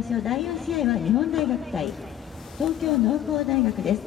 ましょう第4試合は日本大学対東京農工大学です。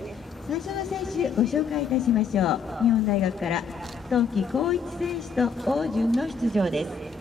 最初の選手ご紹介いたしましょう。日本大学から冬季光一選手と王順の出場です。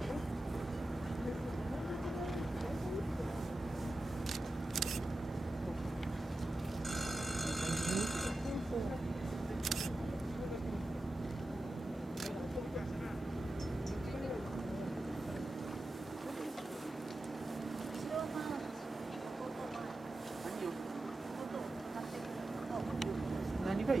何がいい？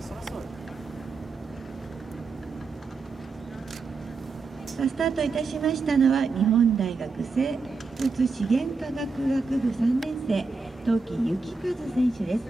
そらそうやスタートいたしましたのは日本大学生物資源科学学部3年生冬季幸和選手です。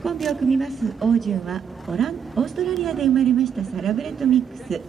コンビを組みます王順はオランオーストラリアで生まれましたサラブレッドミックス。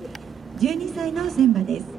12歳の選馬です。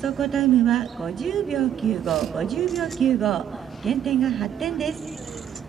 走行タイムは50秒95、50秒95、減点が8点です。